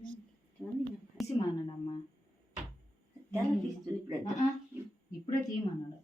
తీసి మాన్నాడమ్మా తెల్ల తీస్తుంది ఇప్పుడు ఆ, ఆ, ఇప్పుడే తీయమన్నాడు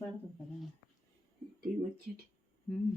పడుతుంది కదా టీ వచ్చేటి ఉమ్,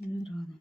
ఎందుకు రాదు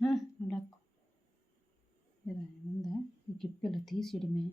ఆ, ఉండకు ఇలా ఉందా ఈ గిప్పు ఇలా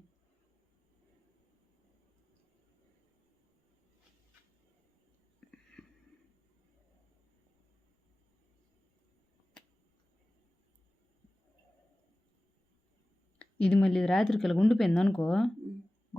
ఇది మళ్ళీ రాత్రికి ఇలా ఉండిపోయింది అనుకో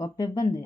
గొప్ప ఇబ్బంది.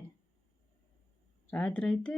రాత్రి అయితే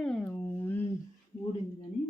ఊడింది కానీ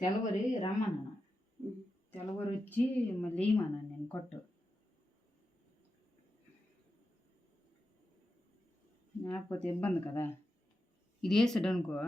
తెల్లవారి రమ్మన్నాను తెల్లవారు వచ్చి మళ్ళీ వేయమన్నాను నేను కొట్టు. లేకపోతే ఇబ్బంది కదా. ఇది వేసాడు అనుకో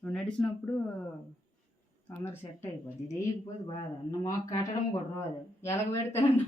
నువ్వు నడిచినప్పుడు తొందర సెట్ అయిపోద్ది. ఇది వేయకపోతే బాధ. అన్న మాకు కట్టడం కూడా రాదు. ఎలగ పెడతాను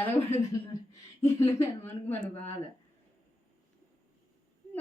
ఎలగ పెడతాను మనకు మన బాధ.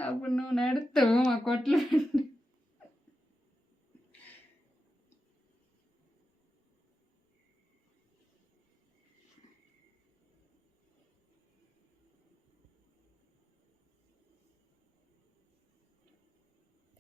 అప్పుడు నువ్వు నడుస్తావు మా కొట్లు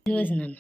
చూసినాను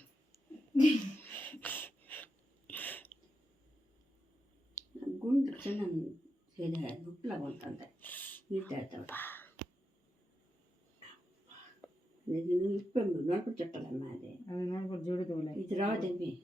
ఇది నువ్వు ఇప్పాము నొనప చుట్టాలమ్మా అది జోడుకోలే ఇది రావదేమి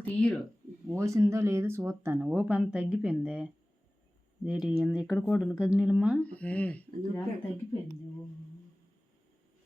తీయరు. ఓసిందో లేదో చూస్తాను. అంత తగ్గిపోయిందే. ఇదేంటి ఎంత- ఇక్కడ కూడా ఉంది కదా నీలమ్మా? తగ్గిపోయింది. ఓ.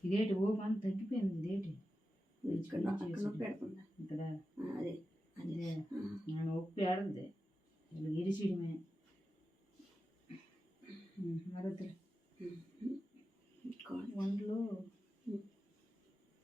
ఇదేంటి అంత తగ్గిపోయింది ఇదేంటి? ఇక్కడ ఇక్కడ అదే అదే. అదే నేను ఒప్పి ఆడద్ది ఇలా ఇరిసిడమే మరొద్దు కాదు వంటలు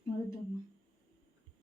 మరొద్దమ్మా.